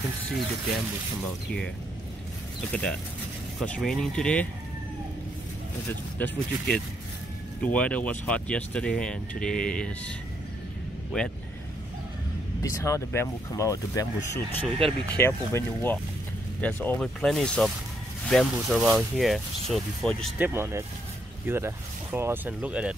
can see the bamboo come out here. Look at that. Because raining today. That's, what you get. The weather was hot yesterday and today is wet. This is how the bamboo come out, the bamboo shoot. So you gotta be careful when you walk. There's always plenty of bamboos around here. So before you step on it, you gotta cross and look at it.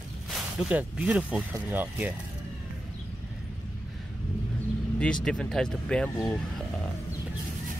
Look at beautiful coming out here. These different types of bamboo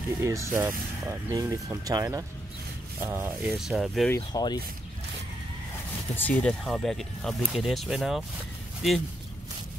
it is uh, uh, mainly from China. Uh, it's uh, very hardy. You can see that how big how big it is right now. This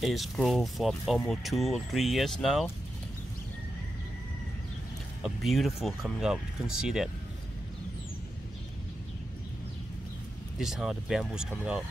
is grown for almost two or three years now. A beautiful coming out. You can see that. This is how the bamboo is coming out.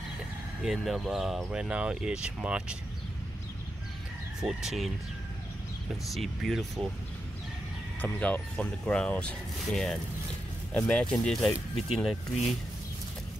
In um, uh, right now it's March 14. You can see beautiful coming out from the ground. And imagine this like within like three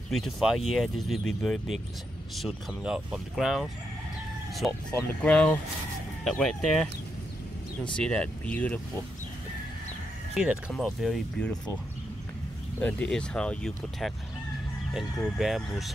three to five years this will be very big shoot coming out from the ground. So from the ground that right there you can see that beautiful. See that come out very beautiful. And this is how you protect and grow bamboos